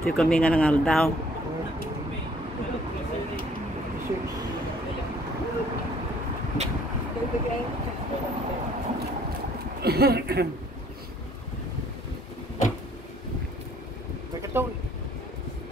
Ito kami nga ng aldaw. May katon.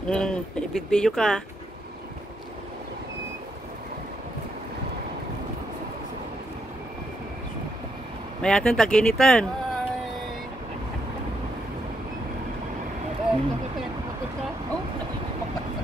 Hmm, ibigbiyo ka. May atin taginitan. Hmm.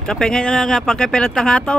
Kapay nga nga nga pagkapilat ng ato.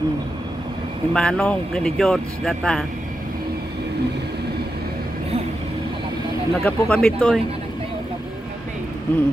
Hmm. Ni Manong, ni George, data. Naga po kami to eh. Hmm.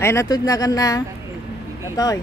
Ay natud na kan na. Natoy.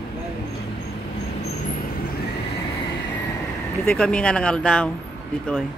Dito kami nga nangal daw. Dito eh.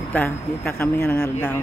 Kita, kita kami ngarang daw.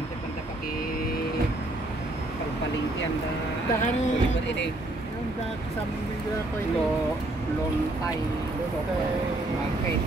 Pagpalingkian na Dahan ini. Yung kasama mo nila ko ito. Lo, lontay. Lontay. Okay.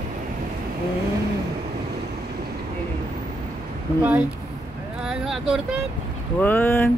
Hmm. Bye. Ano. One.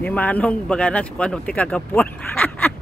Ni Manong bagana sa kanuti kagapuan.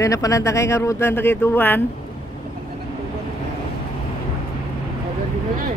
Kaya na pananda kay nga rudan na kay duwan. Ador din ay.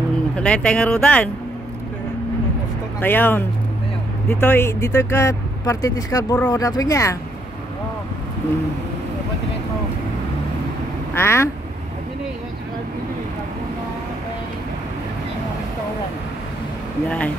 Hmm, lain tayo nga rudan. Tayon. Dito dito ka parte ti Scarborough dato niya. Oh, Hmm. Ha? Adini, adini, ako na kay ano restaurant. Yan.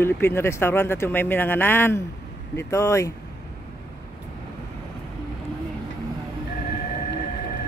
Philippine restaurant at yung may minanganan. Dito eh.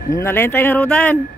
Nalentay nga rodan.